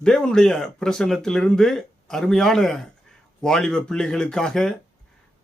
தேவனுடைய பிரசன்னத்திலிருந்து அருமையான வாலிப பிள்ளைகளுக்காக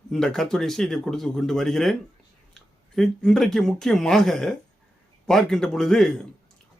இந்த கத்துடைய செய்தியை கொடுத்து கொண்டு வருகிறேன். இன்றைக்கு முக்கியமாக பார்க்கின்ற பொழுது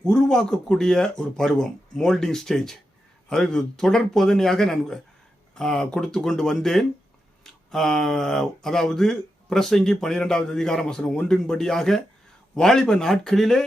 உருவாக்கக்கூடிய ஒரு பருவம் மோல்டிங் ஸ்டேஜ் அதாவது தொடர் போதனையாக நான் கொடுத்து கொண்டு வந்தேன். அதாவது பிரசங்கி பன்னிரெண்டாவது அதிகாரம் வசனம் ஒன்றின்படியாக வாலிப நாட்களிலே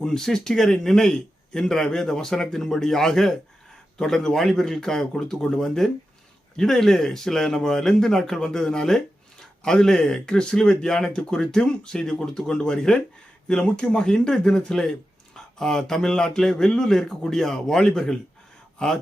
உன் சிருஷ்டிகரை நினை என்ற வேத வசனத்தின்படியாக தொடர்ந்து வாலிபர்களுக்காக கொடுத்து கொண்டு வந்தேன். இடையிலே சில நம்ம லெந்து நாட்கள் வந்ததினாலே அதிலே கிறிஸ்துவை சிலுவை தியானத்தை குறித்தும் செய்தி கொடுத்து கொண்டு வருகிறேன். இதில் முக்கியமாக இன்றைய தினத்திலே தமிழ்நாட்டிலே வெள்ளூரில் இருக்கக்கூடிய வாலிபர்கள் ஆ,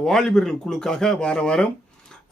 வாலிபர்கள் குழுக்காக வார வாரம்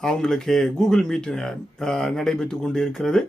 அவங்களுக்கு கூகுள் மீட் நடைபெற்று கொண்டு இருக்கிறது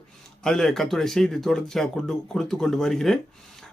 அதில் கத்துடைய செய்தி தொடர்ச்சியாக கொண்டு கொடுத்து கொண்டு வருகிறேன்.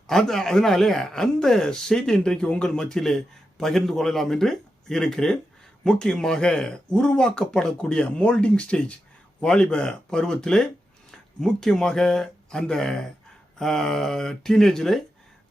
அது அதனாலே அந்த செய்தி இன்றைக்கு உங்கள் மத்தியிலே பகிர்ந்து கொள்ளலாம் என்று இருக்கிறேன். முக்கியமாக உருவாக்கப்படக்கூடிய மோல்டிங் ஸ்டேஜ் வாலிப பருவத்திலே முக்கியமாக அந்த டீனேஜில்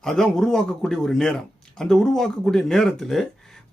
அதுதான் உருவாக்கக்கூடிய ஒரு நேரம். அந்த உருவாக்கக்கூடிய நேரத்தில்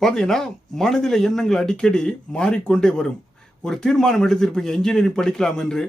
பார்த்தீங்கன்னா மனதில் எண்ணங்கள் அடிக்கடி மாறிக்கொண்டே வரும். ஒரு தீர்மானம் எடுத்திருப்பீங்க இன்ஜினியரிங் படிக்கலாம் என்று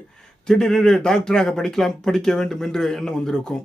திடீரென்று டாக்டராக படிக்கலாம் படிக்க வேண்டும் என்று எண்ணம் வந்திருக்கும்.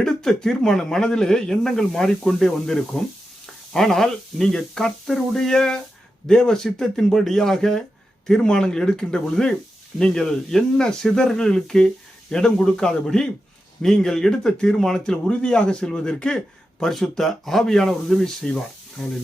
எடுத்த தீர்மானம் மனதிலே எண்ணங்கள் மாறிக்கொண்டே வந்திருக்கும். ஆனால் நீங்கள் கர்த்தருடைய தேவ சித்தத்தின்படியாக தீர்மானங்கள் எடுக்கின்ற பொழுது நீங்கள் என்ன சிதறல்களுக்கு இடம் கொடுக்காதபடி நீங்கள் எடுத்த தீர்மானத்தில் உறுதியாக செல்வதற்கு பரிசுத்த ஆவியான உதவி செய்வார்.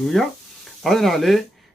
லூயா அதனாலே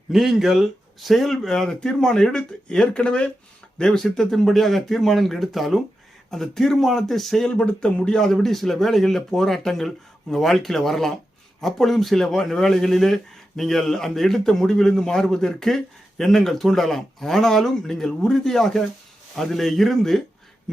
நீங்கள் செயல் அந்த தீர்மானம் எடுத்து ஏற்கனவே தேவ சித்தத்தின்படியாக தீர்மானங்கள் எடுத்தாலும் அந்த தீர்மானத்தை செயல்படுத்த முடியாதபடி சில வேளைகளில் போராட்டங்கள் உங்கள் வாழ்க்கையில் வரலாம். அப்பொழுதும் சில வேலைகளிலே நீங்கள் அந்த எடுத்த முடிவிலிருந்து மாறுவதற்கு எண்ணங்கள் தூண்டலாம். ஆனாலும் நீங்கள் உறுதியாக அதில் இருந்து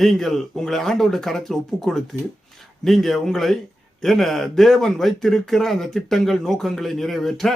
நீங்கள் உங்களை ஆண்டவருடைய கரத்தில் ஒப்பு கொடுத்து நீங்கள் உங்களை என தேவன் வைத்திருக்கிற அந்த திட்டங்கள் நோக்கங்களை நிறைவேற்ற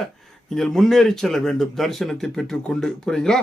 நீங்கள் முன்னேறி செல்ல வேண்டும். தரிசனத்தை பெற்றுக்கொண்டு புரியுங்களா?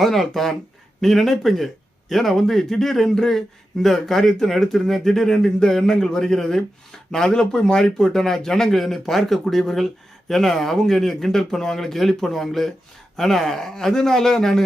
அதனால் தான் நீங்கள் நினைப்பீங்க ஏன்னா வந்து திடீரென்று இந்த காரியத்தை நான் எடுத்திருந்தேன் திடீரென்று இந்த எண்ணங்கள் வருகிறது. நான் அதில் போய் மாறி போயிட்டேன்னா ஜனங்கள் என்னை பார்க்கக்கூடியவர்கள். ஏன்னா அவங்க என்னை கிண்டல் பண்ணுவாங்களே கேலி பண்ணுவாங்களே. ஆனால் அதனால நான்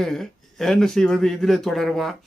என்ன செய்வது? இதிலே தொடரவா?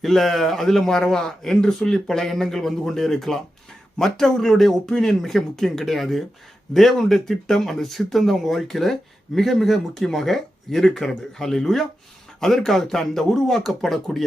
இல்லை அதில் மாறவா? என்று சொல்லி பல எண்ணங்கள் வந்து கொண்டே இருக்கலாம். மற்றவர்களுடைய ஒப்பீனியன் மிக முக்கியம் கிடையாது. தேவனுடைய திட்டம் அந்த சித்தம் வாழ்க்கையில் மிக மிக முக்கியமாக இருக்கிறது. ஹalleluya. அதற்காகத்தான் இந்த உருவாக்கப்படக்கூடிய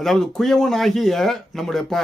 அதாவது குயவனாகிய நம்முடைய ப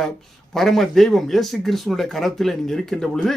பரம தெய்வம் இயேசு கிருஷ்ணனுடைய கரத்தில் நீங்கள் இருக்கின்ற பொழுது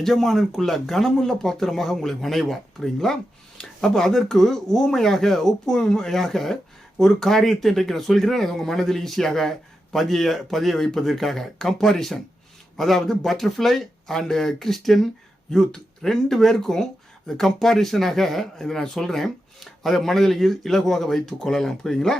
எஜமானனுக்குள்ள கனமுள்ள பாத்திரமாக உங்களை வணைவார் புரியுங்களா? அப்போ அதற்கு ஊமையாக ஒப்புமையாக ஒரு காரியத்தை இன்றைக்கு நான் சொல்கிறேன். அது உங்கள் மனதில் ஈஸியாக பதிய பதிய வைப்பதற்காக. கம்பாரிசன் அதாவது பட்டர்ஃப்ளை அண்டு கிறிஸ்டியன் யூத் ரெண்டு பேருக்கும் கம்பாரிசனாக இதை நான் சொல்கிறேன் அதை மனதில் இலகுவாக வைத்து கொள்ளலாம். புரியுங்களா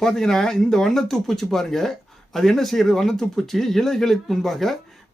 பார்த்தீங்கன்னா இந்த வண்ணத்து பூச்சி பாருங்கள் அது என்ன செய்கிறது? வண்ணத்துப்பூச்சி இலைகளுக்கு முன்பாக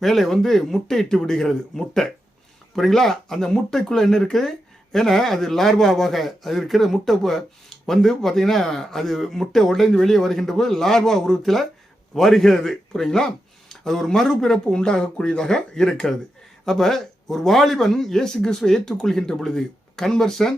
மேலே வந்து முட்டையிட்டு விடுகிறது. முட்டை. புரியுங்களா அந்த முட்டைக்குள்ளே என்ன இருக்குது ஏன்னா அது லார்வாவாக அது இருக்கிற முட்டை வந்து பார்த்திங்கன்னா அது முட்டை உடைந்து வெளியே வருகின்ற போது லார்வா உருவத்தில் வருகிறது. புரியுங்களா அது ஒரு மறுபிறப்பு உண்டாகக்கூடியதாக இருக்கிறது. அப்போ ஒரு வாலிபன் இயேசு கிறிஸ்துவை ஏற்றுக்கொள்கின்ற பொழுது கன்வர்சன்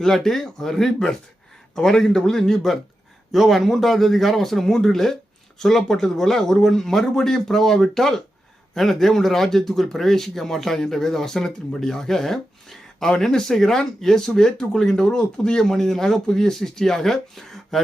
இல்லாட்டி ரீபர்த் வருகின்ற பொழுது நியூ பர்த் யோவான் மூன்றாவது அதிகாரம் வசனம் மூன்றிலே சொல்லப்பட்டது போல ஒருவன் மறுபடியும் பிரவாவிட்டால் ஏன்னா தேவனுடைய ராஜ்யத்துக்குள் பிரவேசிக்க மாட்டான் என்ற வேத வசனத்தின்படியாக அவன் என்ன செய்கிறான்? இயேசுவை ஏற்றுக்கொள்கின்றவர் ஒரு புதிய மனிதனாக புதிய சிருஷ்டியாக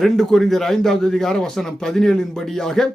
ரெண்டு குறிந்தர் ஐந்தாவது அதிகார வசனம் பதினேழின்படியாக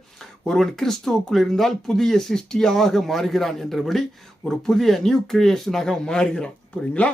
ஒருவன் கிறிஸ்துவுக்குள் இருந்தால் புதிய சிருஷ்டியாக மாறுகிறான் என்றபடி ஒரு புதிய நியூ கிரியேஷனாக அவன் மாறுகிறான். புரியுங்களா?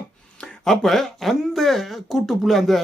அப்போ அந்த கூட்டுப்புழு அந்த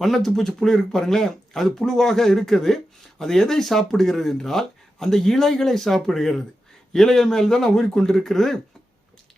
வண்ணத்து பூச்சி புழு இருக்கு பாருங்களேன். அது புழுவாக இருக்குது. அது எதை சாப்பிடுகிறது என்றால் அந்த இலைகளை சாப்பிடுகிறது. இலைகள் மேல் தான் ஊறிக்கொண்டிருக்கிறது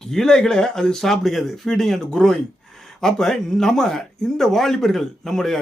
இலைகளை அது சாப்பிடுகிறது. ஃபீடிங் அண்ட் குரோயிங் அப்போ நம்ம இந்த வாலிபர்கள் நம்முடைய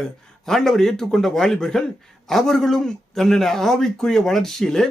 ஆண்டவர் ஏற்றுக்கொண்ட வாலிபர்கள் அவர்களும் தன்னுடைய ஆவிக்குரிய வளர்ச்சியிலே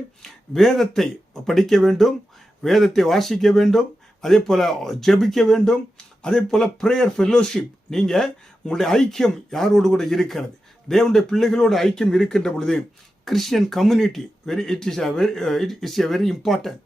வேதத்தை படிக்க வேண்டும் வேதத்தை வாசிக்க வேண்டும் அதே போல் ஜெபிக்க வேண்டும். அதே போல் ப்ரேயர் ஃபெல்லோஷிப் நீங்கள் உங்களுடைய ஐக்கியம் யாரோடு கூட இருக்கிறது? தேவனுடைய பிள்ளைகளோட ஐக்கியம் இருக்கின்ற பொழுது Christian community very it is a very it is a very important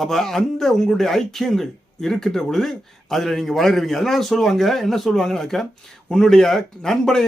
அப்போ அந்த உங்களுடைய ஐக்கியங்கள் இருக்கின்ற பொழுது அதில் நீங்கள் வளருவீங்க. அதனால் சொல்லுவாங்க என்ன சொல்லுவாங்கனாக்கா உன்னுடைய நண்பனை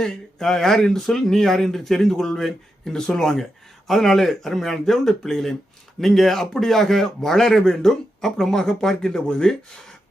யார் என்று சொல் நீ யார் என்று தெரிந்து கொள்வேன் என்று சொல்லுவாங்க. அதனாலே அருமையான தேவனுடைய பிள்ளைகளையும் நீங்கள் அப்படியாக வளர வேண்டும். அப்புறமாக பார்க்கின்ற பொழுது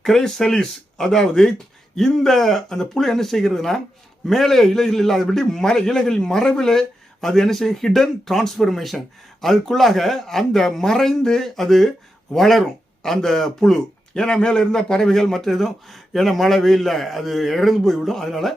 கிரைசலிஸ் அதாவது இந்த அந்த புழு என்ன செய்கிறதுனா மேலே இலைகள் இல்லாதபடி மர இலைகள் மரபிலே அது என்ன செய்யும்? ஹிடன் டிரான்ஸ்ஃபர்மேஷன் அதுக்குள்ளாக அந்த மறைந்து அது வளரும் அந்த புழு. ஏன்னா மேலே இருந்தால் பறவைகள் மற்ற எதுவும் ஏன்னா மழை வெயிலில் அது இறந்து போய்விடும். அதனால்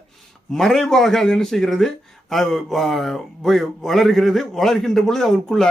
மறைவாக அது என்ன செய்கிறது? அது போய் வளர்கிறது. வளர்கின்ற பொழுது அவருக்குள்ள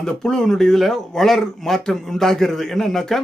அந்த புழுவினுடைய இதில் வளர் மாற்றம் உண்டாகிறது. என்னன்னாக்கா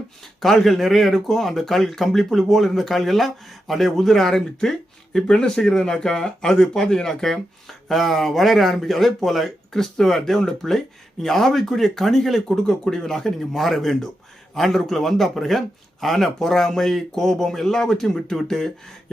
கால்கள் நிறைய இருக்கும். அந்த கால் கம்பளி புழு போல் இருந்த கால்கள்லாம் அப்படியே உதிர ஆரம்பித்து இப்போ என்ன செய்கிறதுனாக்கா அது பார்த்தீங்கன்னாக்கா வளர ஆரம்பிக்க அதே போல் கிறிஸ்துவ தேவனுடைய பிள்ளை நீங்கள் ஆவிக்குரிய கனிகளை கொடுக்கக்கூடியவனாக நீங்கள் மாற வேண்டும். ஆண்டருக்குள்ளே வந்த பிறகு ஆனால் பொறாமை கோபம் எல்லாவற்றையும் விட்டுவிட்டு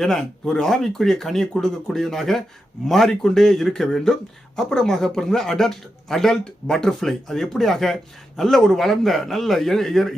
ஏன்னா ஒரு ஆவிக்குரிய கனியை கொடுக்கக்கூடியவனாக மாறிக்கொண்டே இருக்க வேண்டும். அப்புறமாக பிறந்த அடல்ட் அடல்ட் பட்டர்ஃப்ளை அது எப்படியாக? நல்ல ஒரு வளர்ந்த நல்ல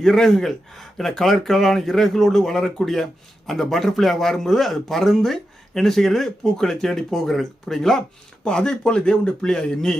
இறகுகள். ஏன்னா கலர் கலரான இறகுகளோடு வளரக்கூடிய அந்த பட்டர்ஃப்ளை வரும்போது அது பறந்து என்ன செய்கிறது? பூக்களை தேடி போகிறது. புரியுங்களா இப்போ அதே போல் தேவனுடைய பிள்ளையாக நீ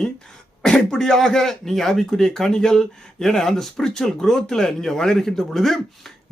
இப்படியாக நீங்கள் ஆவிக்குரிய கனிகள் ஏன்னா அந்த ஸ்பிரிச்சுவல் குரோத்தில் நீங்கள் வளர்கின்ற பொழுது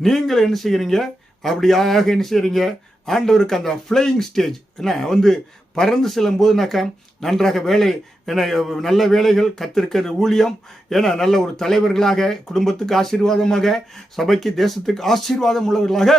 நீங்கள் என்ன செய்கிறீங்க? அப்படியாக என்ன செய்கிறீங்க? ஆண்டவருக்கு அந்த ஃப்ளையிங் ஸ்டேஜ் என்ன வந்து பறந்து செல்லும் போதுனாக்கா நன்றாக வேலை என நல்ல வேலைகள் கத்திருக்கிற ஊழியம் ஏன்னா நல்ல ஒரு தலைவர்களாக குடும்பத்துக்கு ஆசீர்வாதமாக சபைக்கு தேசத்துக்கு ஆசீர்வாதம் உள்ளவர்களாக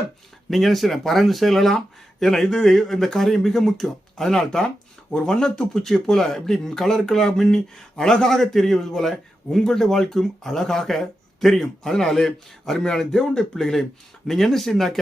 நீங்கள் என்ன செய்யலாம்? பறந்து செல்லலாம். ஏன்னா இது இந்த காரியம் மிக முக்கியம். அதனால்தான் ஒரு வண்ணத்து பூச்சியை போல எப்படி கலர் கலர் மின்னி அழகாக தெரிவது போல உங்களுடைய வாழ்க்கையும் அழகாக தெரியும். அதனாலே அருமையான தேவனுடைய பிள்ளைகளே நீங்கள் என்ன செய்யணாக்க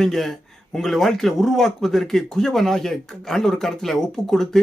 நீங்கள் உங்களை வாழ்க்கையில் உருவாக்குவதற்கு குயவனாகிய ஆண்டவர் கரத்தில் ஒப்பு கொடுத்து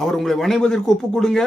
அவர் உங்களை வணைவதற்கு ஒப்பு கொடுங்க.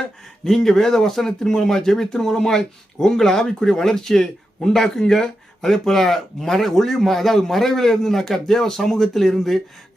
நீங்கள் வேத வசனத்தின் மூலமாய் ஜெபத்தின் மூலமாய் உங்கள் ஆவிக்குரிய வளர்ச்சியை உண்டாக்குங்க. அதே போல் மறை ஒளி ம அதாவது மறைவில் இருந்துனாக்கா தேவ சமூகத்தில் இருந்து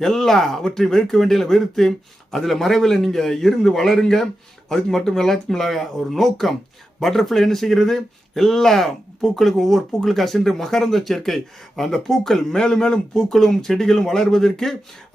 எல்லா அவற்றையும் வெறுக்க வேண்டியதில் வெறுத்து அதில் மறைவில் நீங்கள் இருந்து வளருங்க. அதுக்கு மட்டும் எல்லாத்துக்கும் ஒரு நோக்கம். பட்டர்ஃப்ளை என்ன செய்கிறது? எல்லா பூக்களுக்கும் ஒவ்வொரு பூக்களுக்காக சென்று மகரந்த சேர்க்கை. அந்த பூக்கள் மேலும் மேலும் பூக்களும் செடிகளும் வளர்வதற்கு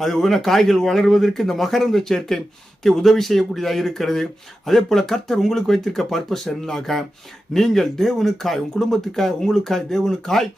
அது காய்கள் வளர்வதற்கு இந்த மகரந்த சேர்க்கைக்கு உதவி செய்யக்கூடியதாக இருக்கிறது. அதே போல் கர்த்தர் உங்களுக்கு வைத்திருக்க பர்பஸ் என்னாக நீங்கள் தேவனுக்காய் உங்கள் குடும்பத்துக்காய் உங்களுக்காய் தேவனுக்காய்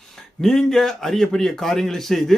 நீங்கள் அரிய பெரிய காரியங்களை செய்து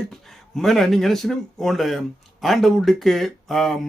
மேலே நீங்கள் நினைச்சினும் செய்யணும் உங்களோட ஆண்டவுட்டுக்கு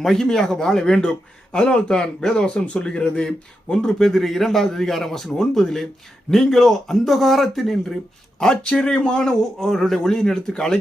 மகிமையாக வாழ வேண்டும். அதனால் தான் வேதவசனம் சொல்லுகிறது ஒன்று பேதிரி இரண்டாவது அதிகாரம் வசனம் ஒன்பதிலே நீங்களோ அந்தகாரத்தில் நின்று ஆச்சரியமான ஒ- அவருடைய ஒளியின் இடத்துக்கு அழை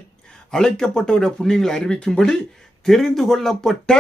அழைக்கப்பட்டவருடைய புண்ணியங்களை அறிவிக்கும்படி தெரிந்து கொள்ளப்பட்ட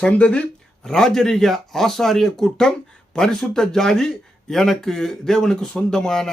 சந்ததி ராஜரீக ஆசாரிய கூட்டம் பரிசுத்த ஜாதி எனக்கு தேவனுக்கு சொந்தமான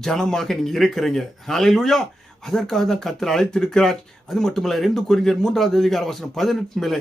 ஜனமாக நீங்கள் இருக்கிறீங்க. ஹalleluya. அதற்காக தான் கத்தர் அழைத்திருக்கிறார். அது மட்டுமல்ல ரெண்டு குறிஞர் மூன்றாவது அதிகார வசனம் பதினெட்டு மேலே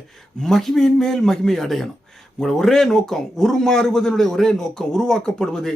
மகிமையின் மேல் மகிமை அடையணும். உங்களோட ஒரே நோக்கம் உருமாறுவதனுடைய ஒரே நோக்கம் உருவாக்கப்படுவது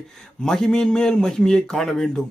மகிமையின் மேல் மகிமையை காண வேண்டும்.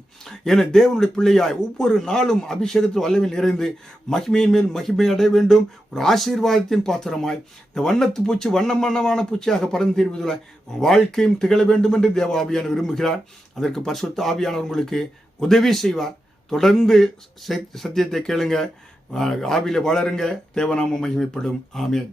என தேவனுடைய பிள்ளையாய் ஒவ்வொரு நாளும் அபிஷேகத்தில் வல்லவில் நிறைந்து மகிமையின் மேல் மகிமை அடைய வேண்டும். ஒரு ஆசீர்வாதத்தின் பாத்திரமாய் இந்த வண்ணத்து பூச்சி வண்ணம் வண்ணமான பூச்சியாக பறந்து தீர்வதில் வாழ்க்கையும் திகழ வேண்டும் என்று தேவ ஆவியானவர் விரும்புகிறார். அதற்கு பரிசுத்த ஆவியானவர் உங்களுக்கு உதவி செய்வார். தொடர்ந்து சத்தியத்தை கேளுங்க ஆவியில் வளருங்க தேவநாமம் மகிமைப்படும். ஆமேன்.